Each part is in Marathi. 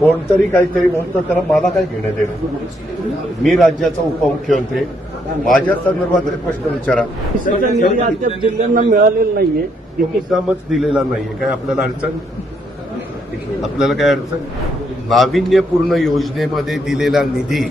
कोणतरी काहीतरी बोलतं त्याला मला काय घेणं देणं? मी राज्याचा उपमुख्यमंत्री. आहे. माझ्या संदर्भातले प्रश्न विचारा. जिल्ह्यांना मिळालेला नाहीये. तो मुद्दामच दिलेला नाहीये. काय आपल्याला अडचण? आपल्याला काय अडचण? नाविन्यपूर्ण योजनेमध्ये दिलेला निधी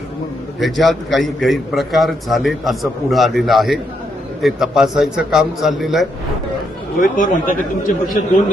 त्याच्यात काही गैरप्रकार झालेत असं पुढे आलेलं आहे. ते तपासायचं काम चाललेलं आहे. रोहित पवार म्हणतात की तुमचे पक्ष दोन.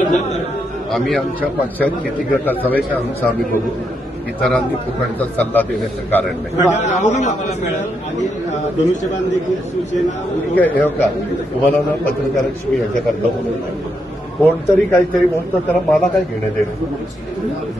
आम्ही आमच्या पक्षात किती गट असावे ते आमचं आम्ही बघू. इतरांनी फुकटचा सल्ला देण्याचं कारण नाही. ठीक आहे हे का? तुम्हाला ना पत्रकारांशी मी ह्याच्याकरता बोलतो. कोणतरी काहीतरी बोलतं त्याला मला काय घेणं देणं?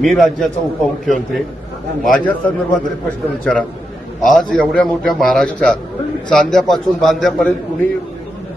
मी राज्याचा उपमुख्यमंत्री. माझ्या संदर्भातले प्रश्न विचारा. आज एवढ्या मोठ्या महाराष्ट्रात चांद्यापासून बांध्यापर्यंत कुणी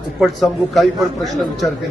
उपट समजू काही पण प्रश्न विचारते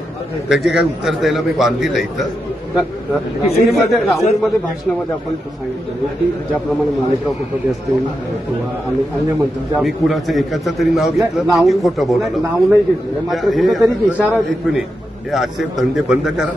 त्याचे काही उत्तर द्यायला मी इथं. राहुरीमध्ये राहुरीमध्ये भाषणामध्ये आपण सांगितलं की ज्याप्रमाणे माणिकराव कुटुंबे असतील किंवा अन्य मंत्री मी कुणाचं एकाचं तरी नाव घेतलं नाव खोटं बोललं नाही, नाव नाही घेतलं. मात्र हे- इशारा एक मिनिट. हे असे धंदे बंद करा.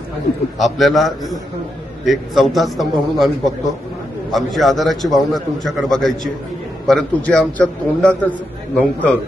आपल्याला एक चौथा स्तंभ म्हणून आम्ही बघतो. आमची आदराची भावना तुमच्याकडे बघायची परंतु जे आमच्या तोंडातच नव्हतं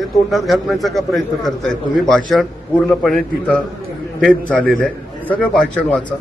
ते तोंडात घालण्याचा का प्रयत्न करताय तुम्ही भाषण पूर्णपणे तिथं टेप झालेलं आहे. सगळं भाषण वाचा.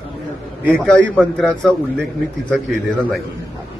एकाही मंत्र्याचा उल्लेख मी तिथं केलेला नाही.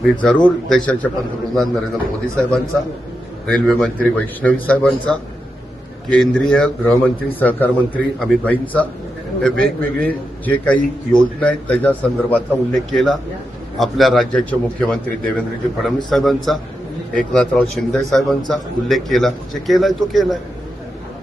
मी जरूर देशाच्या पंतप्रधान नरेंद्र मोदी साहेबांचा रेल्वे मंत्री वैष्णवी साहेबांचा केंद्रीय गृहमंत्री सहकार मंत्री अमित भाईंचा हे वेगवेगळे जे काही योजना आहेत त्याच्या संदर्भातला उल्लेख केला. आपल्या राज्याचे मुख्यमंत्री देवेंद्रजी फडणवीस साहेबांचा एकनाथराव शिंदे साहेबांचा उल्लेख केला. जे केलाय तो केलाय.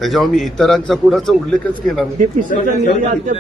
त्याच्यामुळे मी इतरांचा कुणाचा उल्लेखच केला नाही.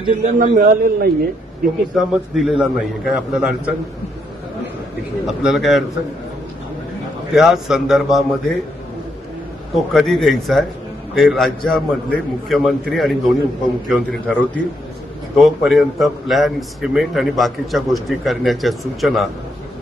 जिल्ह्यांना मिळालेला नाहीये. तो मुद्दामच दिलेला नाहीये. काय आपल्याला अडचण? आपल्याला काय अडचण? त्या संदर्भामध्ये तो कधी द्यायचा आहे? ते राज्यामधले मुख्यमंत्री आणि दोन्ही उपमुख्यमंत्री ठरवतील. तोपर्यंत प्लॅन इस्टिमेट आणि बाकीच्या गोष्टी करण्याच्या सूचना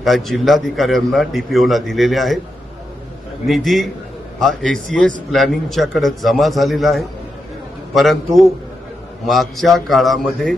त्या जिल्हाधिकाऱ्यांना डीपीओला दिलेले आहेत. निधी हा एसीएस प्लॅनिंगच्याकडे जमा झालेला आहे. परंतु मागच्या काळामध्ये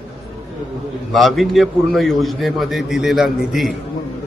नाविन्यपूर्ण योजनेमध्ये दिलेला निधी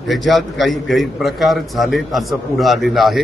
त्याच्यात काही गैरप्रकार झालेत असं पुढं आलेलं आहे.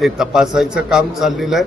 ते तपासायचं काम चाललेलं आहे.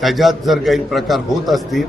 त्याच्यात जर गैरप्रकार होत असतील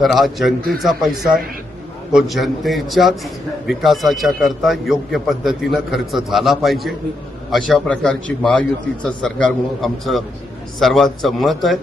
तर हा जनतेचा पैसा आहे. तो जनतेच्याच विकासाच्या करता योग्य पद्धतीनं खर्च झाला पाहिजे. अशा प्रकारची महायुतीचं सरकार म्हणून आमचं सर्वांचं मत आहे.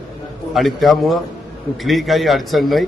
आणि त्यामुळं कुठलीही काही अडचण नाही.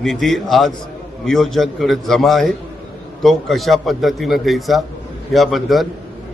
निधी आज नियोजनकडे जमा आहे. तो कशा पद्धतीनं द्यायचा याबद्दल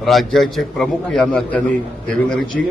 राज्याचे प्रमुख या नात्याने देवेंद्रजी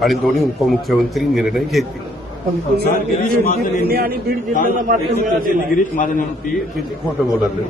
आणि दोन्ही उपमुख्यमंत्री निर्णय घेतील. पुणे आणि बीड जिल्ह्याला मात्र मिळालेलं आहे. किती खोटं बोलत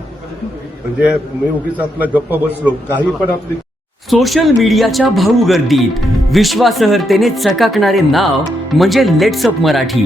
म्हणजे मी उगीच आपला गप्प बसलो. काही पण आपली सोशल मीडियाच्या भाऊ गर्दीत. विश्वासार्हतेने चकाकणारे नाव म्हणजे लेट्सअप मराठी.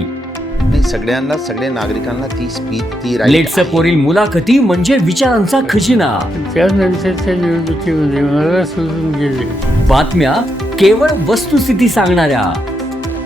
सगळ्यांना सगळ्या नागरिकांना ती स्पीच ती लेट्सअप वरील मुलाखती म्हणजे विचारांचा खजिना. त्यानंतरच्या निवडणुकीमध्ये मला सोडून गेले. बातम्या केवळ वस्तुस्थिती सांगणाऱ्या.